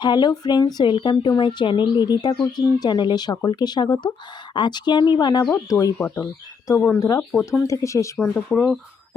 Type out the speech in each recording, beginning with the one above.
Hello friends, welcome to my channel Rita cooking চ্যানেলে সকলকে স্বাগত। আজকে আমি বানাবো দই পটল। তো বন্ধুরা, প্রথম থেকে শেষ পর্যন্ত পুরো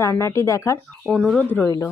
রান্নাটি দেখার অনুরোধ রইল।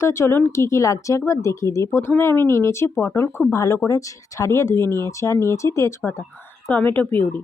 তো চলুন কি কি লাগছে একবার দেখিয়ে দিই। প্রথমে আমি নিয়ে নিয়েছি পটল, খুব ভালো করে ছাড়িয়ে ধুয়ে নিয়েছি আর নিয়েছি তেজপাতা, টমেটো পিউরি,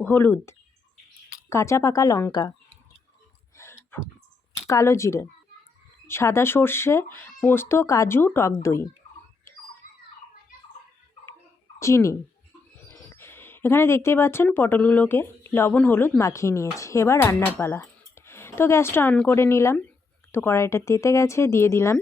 হলুদ, কাঁচা পাকা লঙ্কা, কালো জিরে। সাদা সর্ষে, পোস্ত, কাজু, টক দই। চিনি। এখানে দেখতেই পাচ্ছেন পটলগুলোকে লবণ, হলুদ মাখিয়ে নিয়েছি। এবার রান্নার পালা। তো গ্যাসটা অন করে নিলাম। তো কড়াইটা তেতে গেছে, দিয়ে দিলাম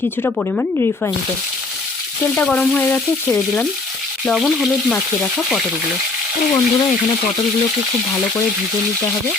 কিছুটা পরিমাণ রিফাইন তেল। তেলটা গরম হয়ে গেছে, ছেড়ে দিলাম। লবণ, হলুদ মাখিয়ে রাখা পটলগুলো। তো বন্ধুরা, এখানে পটলগুলোকে খুব ভালো করে ভেজে নিতে হবে।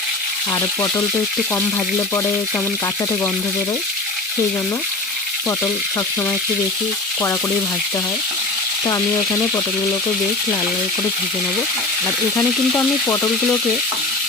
আর পটলটা একটু কম ভাজলে পরে কেমন কাঁচাতে গন্ধ বেরোয়, সেই জন্য পটল সবসময় একটু বেশি কড়া করেই ভাজতে হয়। তো আমি এখানে পটলগুলোকে বেশ লাল লাল করে ভেজে নেব। আর এখানে কিন্তু আমি পটলগুলোকে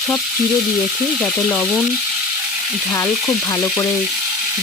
সব চিড়ে দিয়েছি যাতে লবণ, ঝাল খুব ভালো করে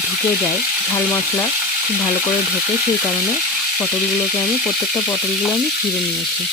ঢুকে যায়, ঝাল মশলা খুব ভালো করে ঢোকে, সেই কারণে পটলগুলোকে আমি, প্রত্যেকটা পটলগুলো আমি চিড়ে নিয়েছি।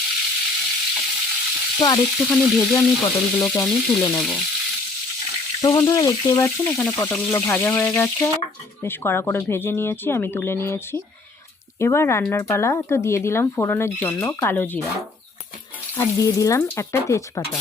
তো আরেকটুখানি ভেজে আমি পটলগুলোকে আমি তুলে নেব। তো বন্ধুরা দেখতেই পাচ্ছেন, এখানে পটলগুলো ভাজা হয়ে গেছে। বেশ কড়া করে ভেজে নিয়েছি, আমি তুলে নিয়েছি। এবার রান্নার পালা তো দিয়ে দিলাম ফোড়নের জন্য কালো জিরা। আর দিয়ে দিলাম একটা তেজপাতা।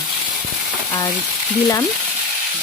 আর দিলাম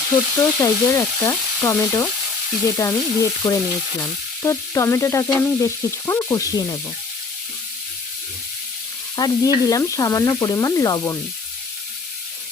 ছোট্ট সাইজের একটা টমেটো, যেটা আমি গ্রেট করে নিয়েছিলাম। তো টমেটোটাকে আমি বেশ কিছুক্ষণ কষিয়ে নেব। আর দিয়ে দিলাম সামান্য পরিমাণ লবণ।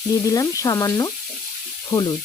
দিয়ে দিলাম সামান্য হলুদ।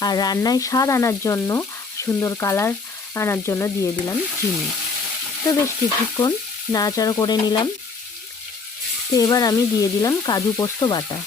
আর রান্নায় স্বাদ আনার জন্য, সুন্দর কালার আনার জন্য দিয়ে দিলাম চিনি। তো বেশ কিছুক্ষণ নাড়াচাড়া করে নিলাম। তো এবার আমি দিয়ে দিলাম কাজু পোস্ত বাটা।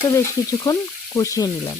তো বেশ কিছুক্ষণ কষিয়ে নিলাম।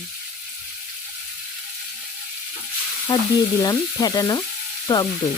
আর দিয়ে দিলাম ফ্যাটানো টক দই।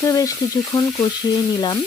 তো বেশ কিছুক্ষণ কষিয়ে নিলাম।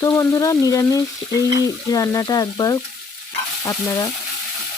তো বন্ধুরা, নিরামিষ এই রান্নাটা একবার আপনারা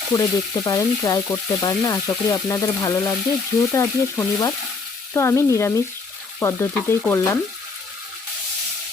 করে দেখতে পারেন ট্রাই করতে পারেন। আশা করি আপনাদের ভালো লাগবে। যেহেতু আজকে শনিবার, তো আমি নিরামিষ পদ্ধতিতেই করলাম।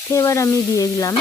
তো এবার আমি দিয়ে দিলাম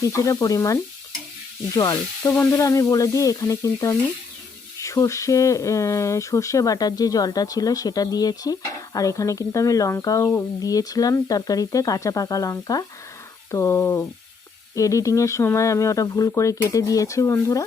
কিছুটা পরিমাণ জল। তো বন্ধুরা, আমি বলে দিই, এখানে কিন্তু আমি সর্ষে সর্ষে বাটার যে জলটা ছিল সেটা দিয়েছি। আর এখানে কিন্তু আমি লঙ্কাও দিয়েছিলাম তরকারিতে, কাঁচা পাকা লঙ্কা। তো এডিটিংয়ের সময় আমি ওটা ভুল করে কেটে দিয়েছি বন্ধুরা।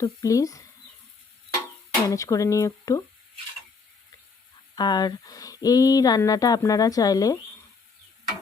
তো প্লিজ, ম্যানেজ করে নিয়ে একটু। আর এই রান্নাটা আপনারা চাইলে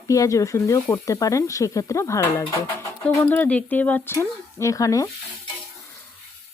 পেঁয়াজ, রসুন দিয়েও করতে পারেন, সেক্ষেত্রে ভালো লাগবে। তো বন্ধুরা, দেখতেই পাচ্ছেন, এখানে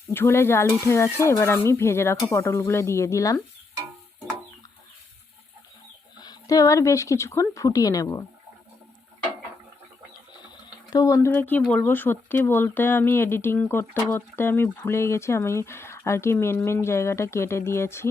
ঝোলে জাল উঠে গেছে। এবার আমি ভেজে রাখা পটলগুলো দিয়ে দিলাম। তো এবার বেশ কিছুক্ষণ ফুটিয়ে নেব। তো বন্ধুরা, কি বলব? সত্যি বলতে আমি এডিটিং করতে করতে আমি ভুলে গেছি। আমি আর কি মেন মেন জায়গাটা কেটে দিয়েছি।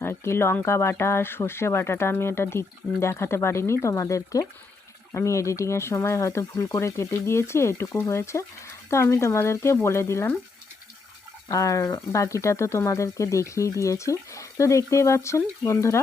আর কি, লঙ্কা বাটা আর সর্ষে বাটাটা আমি এটা দেখাতে পারিনি তোমাদেরকে। আমি এডিটিংয়ের সময় হয়তো ভুল করে কেটে দিয়েছি এইটুকু হয়েছে। তো আমি তোমাদেরকে বলে দিলাম। আর বাকিটা তো তোমাদেরকে দেখিয়েই দিয়েছি। তো দেখতেই পাচ্ছেন বন্ধুরা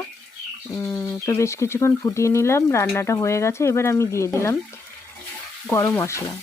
তো বেশ কিছুক্ষণ ফুটিয়ে নিলাম, রান্নাটা হয়ে গেছে, এবার আমি দিয়ে দিলাম গরম মশলা।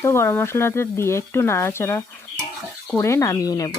তো গরম মশলাটা দিয়ে একটু নাড়াচাড়া করে নামিয়ে নেব।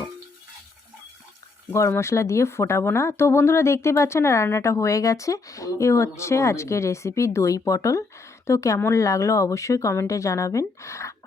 গরম মশলা দিয়ে ফোটাবো না। তো বন্ধুরা দেখতে পাচ্ছেন রান্নাটা হয়ে গেছে। এ হচ্ছে আজকের রেসিপি দই পটল। তো কেমন লাগল অবশ্যই কমেন্টে জানাবেন।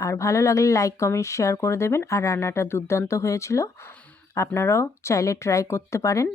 আর ভালো লাগলে লাইক কমেন্ট শেয়ার করে দেবেন। আর রান্নাটা দুর্দান্ত হয়েছিল। আপনারাও চাইলে ট্রাই করতে পারেন।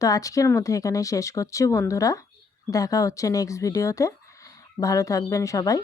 তো আজকের মধ্যে এখানে শেষ করছি বন্ধুরা। দেখা হচ্ছে নেক্সট ভিডিওতে ভালো থাকবেন সবাই।